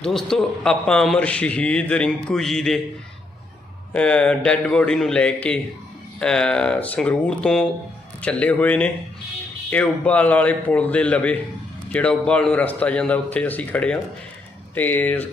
ਦੋਸਤੋ, ਆਪਾਂ ਅਮਰ ਸ਼ਹੀਦ ਰਿੰਕੂ ਜੀ ਦੇ ਡੈੱਡ ਬੋਡੀ ਨੂੰ ਲੈ ਕੇ ਸੰਗਰੂਰ ਤੋਂ ਚੱਲੇ ਹੋਏ ਨੇ। ਇਹ ਉੱਬਾਲ ਵਾਲੇ ਪੁਲ ਦੇ ਲਵੇ, ਜਿਹੜਾ ਉੱਬਾਲ ਨੂੰ ਰਸਤਾ ਜਾਂਦਾ, ਉੱਥੇ ਅਸੀਂ ਖੜੇ ਆ ਤੇ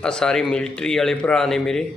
ਆ ਸਾਰੇ ਮਿਲਟਰੀ ਵਾਲੇ ਭਰਾ ਨੇ ਮੇਰੇ,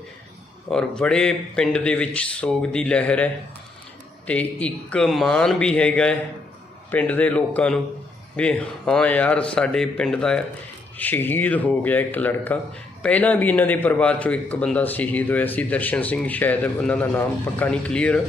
ਔਰ ਬੜੇ ਪਿੰਡ ਦੇ ਵਿੱਚ ਸੋਗ ਦੀ ਲਹਿਰ ਹੈ। ਤੇ ਇੱਕ ਮਾਣ ਵੀ ਹੈਗਾ ਹੈ ਪਿੰਡ ਦੇ ਲੋਕਾਂ ਨੂੰ, ਵੀ ਹਾਂ ਯਾਰ, ਸਾਡੇ ਪਿੰਡ ਦਾ ਸ਼ਹੀਦ ਹੋ ਗਿਆ ਇੱਕ ਲੜਕਾ। ਪਹਿਲਾਂ ਵੀ ਇਹਨਾਂ ਦੇ ਪਰਿਵਾਰ ਚੋਂ ਇੱਕ ਬੰਦਾ ਸ਼ਹੀਦ ਹੋਇਆ ਸੀ, ਦਰਸ਼ਨ ਸਿੰਘ, ਸ਼ਾਇਦ ਉਹਨਾਂ ਦਾ ਨਾਮ ਪੱਕਾ ਨਹੀਂ ਕਲੀਅਰ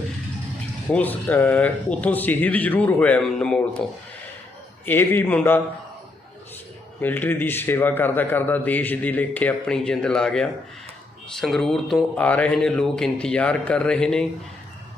ਉਸ ਉਥੋਂ ਸ਼ਹੀਦ ਜ਼ਰੂਰ ਹੋਇਆ ਨਮੋਲ ਤੋਂ। ਇਹ ਵੀ ਮੁੰਡਾ ਮਿਲਟਰੀ ਦੀ ਸੇਵਾ ਕਰਦਾ ਕਰਦਾ ਦੇਸ਼ ਦੀ ਲੇਖੇ ਆਪਣੀ ਜਿੰਦ ਲਾ ਗਿਆ। ਸੰਗਰੂਰ ਤੋਂ ਆ ਰਹੇ ਨੇ, ਲੋਕ ਇੰਤਜ਼ਾਰ ਕਰ ਰਹੇ ਨੇ।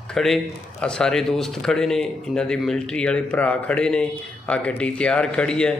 ਖੜੇ ਆ ਸਾਰੇ ਦੋਸਤ ਖੜੇ ਨੇ, ਇਹਨਾਂ ਦੇ ਮਿਲਟਰੀ ਵਾਲੇ ਭਰਾ ਖੜੇ ਨੇ ਆ ਗੱਡੀ ਤਿਆਰ ਖੜੀ ਹੈ।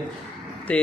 ਤੇ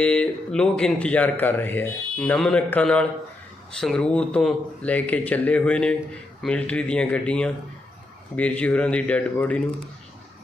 ਲੋਕ ਇੰਤਜ਼ਾਰ ਕਰ ਰਹੇ ਹੈ। ਨਮਨ ਅੱਖਾਂ ਨਾਲ ਸੰਗਰੂਰ ਤੋਂ ਲੈ ਕੇ ਚੱਲੇ ਹੋਏ ਨੇ ਮਿਲਟਰੀ ਦੀਆਂ ਗੱਡੀਆਂ। ਵੀਰ ਜੀ ਹੋਰਾਂ ਦੀ ਡੈੱਡ ਬੋਡੀ ਨੂੰ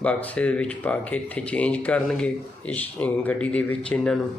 ਬਾਕਸੇ ਦੇ ਵਿੱਚ ਪਾ ਕੇ ਇੱਥੇ ਚੇਂਜ ਕਰਨਗੇ। ਇਸ ਗੱਡੀ ਦੇ ਵਿੱਚ ਇਹਨਾਂ ਨੂੰ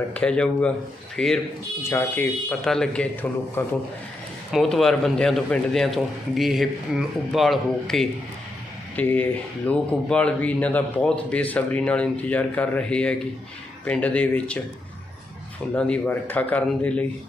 ਰੱਖਿਆ ਜਾਊਗਾ। ਫਿਰ ਜਾ ਕੇ ਪਤਾ ਲੱਗਿਆ ਇੱਥੋਂ ਲੋਕਾਂ ਤੋਂ। ਮੋਤਵਾਰ ਬੰਦਿਆਂ ਤੋਂ, ਪਿੰਡ ਦਿਆਂ ਤੋਂ ਵੀ ਇਹ ਉਬਾਲ ਹੋ ਕੇ ਤੇ ਲੋਕ ਉਬਾਲ ਵੀ ਇਹਨਾਂ ਦਾ ਬਹੁਤ ਬੇਸਬਰੀ ਨਾਲ ਇੰਤਜ਼ਾਰ ਕਰ ਰਹੇ ਹੈ ਕਿ ਪਿੰਡ ਦੇ ਵਿੱਚ ਫੁੱਲਾਂ ਦੀ ਵਰਖਾ ਕਰਨ ਦੇ ਲਈ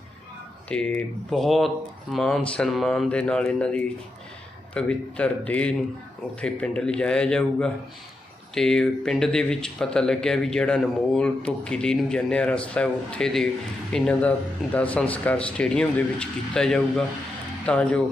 ਤੇ ਬਹੁਤ ਮਾਨ ਸਨਮਾਨ ਦੇ ਨਾਲ ਇਹਨਾਂ ਦੀ ਪਵਿੱਤਰ ਦੇਹ ਨੂੰ ਉੱਥੇ ਪਿੰਡ ਲਿਜਾਇਆ ਜਾਊਗਾ ਤੇ ਪਿੰਡ ਦੇ ਵਿੱਚ ਪਤਾ ਲੱਗਿਆ ਵੀ ਜਿਹੜਾ ਨਮੋਲ ਤੋਂ ਕਿਲੇ ਨੂੰ ਜਾਂਦੇ ਆ ਰਸਤਾ ਹੈ, ਉੱਥੇ ਦੇ ਇਹਨਾਂ ਦਾ ਦਾ ਸੰਸਕਾਰ ਸਟੇਡੀਅਮ ਦੇ ਵਿੱਚ ਕੀਤਾ ਜਾਊਗਾ ਤਾਂ ਜੋ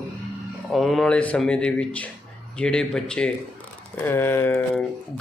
ਆਉਣ ਵਾਲੇ ਸਮੇਂ ਦੇ ਵਿੱਚ ਜਿਹੜੇ ਬੱਚੇ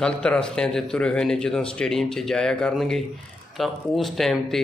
ਗਲਤ ਰਸਤਿਆਂ ਤੇ ਤੁਰੇ ਹੋਏ ਨੇ ਜਦੋਂ ਸਟੇਡੀਅਮ 'ਚ ਜਾਇਆ ਕਰਨਗੇ, ਤਾਂ ਉਸ ਟਾਈਮ ਤੇ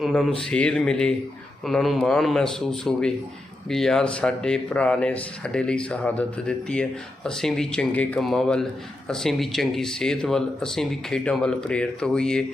ਉਹਨਾਂ ਨੂੰ ਸੇਧ ਮਿਲੇ, ਉਹਨਾਂ ਨੂੰ ਮਾਣ ਮਹਿਸੂਸ ਹੋਵੇ ਵੀ ਯਾਰ ਸਾਡੇ ਭਰਾ ਨੇ ਸਾਡੇ ਲਈ ਸ਼ਹਾਦਤ ਦਿੱਤੀ ਹੈ। ਅਸੀਂ ਵੀ ਚੰਗੇ ਕੰਮਾਂ ਵੱਲ, ਅਸੀਂ ਵੀ ਚੰਗੀ ਸਿਹਤ ਵੱਲ, ਅਸੀਂ ਵੀ ਖੇਡਾਂ ਵੱਲ ਪ੍ਰੇਰਿਤ ਹੋਈਏ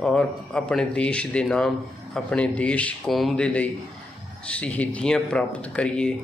ਔਰ ਆਪਣੇ ਦੇਸ਼ ਦੇ ਨਾਮ, ਆਪਣੇ ਦੇਸ਼ ਕੌਮ ਦੇ ਲਈ ਸ਼ਹੀਦੀਆਂ ਪ੍ਰਾਪਤ ਕਰੀਏ।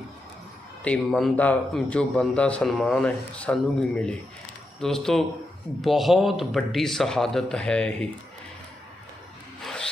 ਤੇ ਮਨ ਦਾ ਜੋ ਬੰਦਾ ਸਨਮਾਨ ਹੈ ਸਾਨੂੰ ਵੀ ਮਿਲੇ। ਦੋਸਤੋ ਬਹੁਤ ਵੱਡੀ ਸ਼ਹਾਦਤ ਹੈ ਇਹ।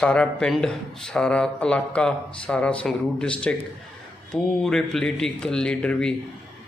ਸਾਰਾ ਪਿੰਡ ਸਾਰਾ ਇਲਾਕਾ ਸਾਰਾ ਸੰਗਰੂਰ ਡਿਸਟ੍ਰਿਕਟ ਪੂਰੇ ਪੋਲੀਟੀਕਲ ਲੀਡਰ ਵੀ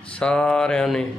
ਸਾਰਿਆਂ ਨੇ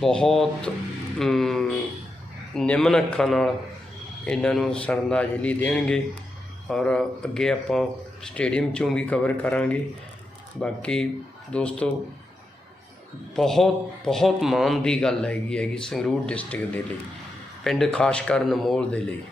ਬਹੁਤ ਅਮ, ਨਿਮਨ ਅੱਖਾਂ ਨਾਲ ਇਹਨਾਂ ਨੂੰ ਸ਼ਰਧਾਂਜਲੀ ਦੇਣਗੇ ਔਰ ਅੱਗੇ ਆਪਾਂ ਸਟੇਡੀਅਮ ਚੋਂ ਵੀ ਕਵਰ ਕਰਾਂਗੇ। ਬਾਕੀ ਦੋਸਤੋ ਬਹੁਤ ਬਹੁਤ ਮਾਣ ਦੀ ਗੱਲ ਹੈਗੀ ਹੈਗੀ ਸੰਗਰੂਰ ਡਿਸਟ੍ਰਿਕਟ ਦੇ ਲਈ, ਪਿੰਡ ਖਾਸ ਕਰ ਨਮੋਲ ਦੇ ਲਈ।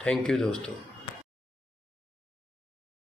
ਥੈਂਕ ਯੂ ਦੋਸਤੋ।